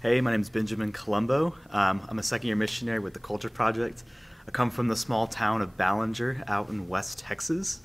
Hey, my name is Benjamin Colombo. Um, I'm a second year missionary with the Culture Project. I come from the small town of Ballinger out in West Texas.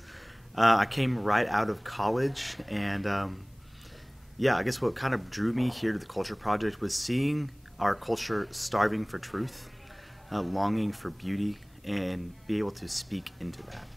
Uh, I came right out of college, and um, yeah, I guess what kind of drew me here to the Culture Project was seeing our culture starving for truth, uh, longing for beauty, and be able to speak into that.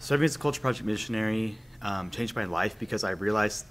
Serving as a Culture Project missionary um, changed my life because I realized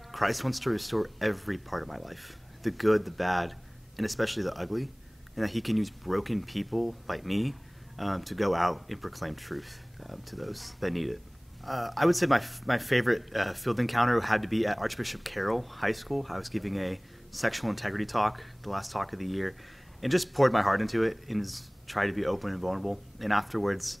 Christ wants to restore every part of my life the good, the bad, and especially the ugly, and that He can use broken people like me um, to go out and proclaim truth uh, to those that need it. Uh, I would say my, my favorite uh, field encounter had to be at Archbishop Carroll High School. I was giving a sexual integrity talk, the last talk of the year, and just poured my heart into it and tried to be open and vulnerable. And afterwards,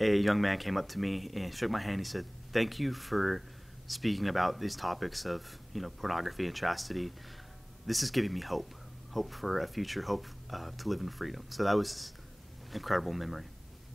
a young man came up to me and shook my hand. He said, "Thank you for speaking about these topics of you know pornography and chastity this is giving me hope, hope for a future, hope uh, to live in freedom. So that was incredible memory.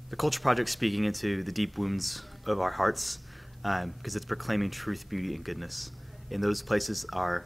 The Culture Project speaking into the deep wounds of our hearts because um, it's proclaiming truth, beauty, and goodness. And those places are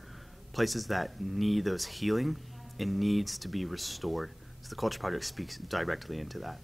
places that need those healing and needs to be restored. So the Culture Project speaks directly into that.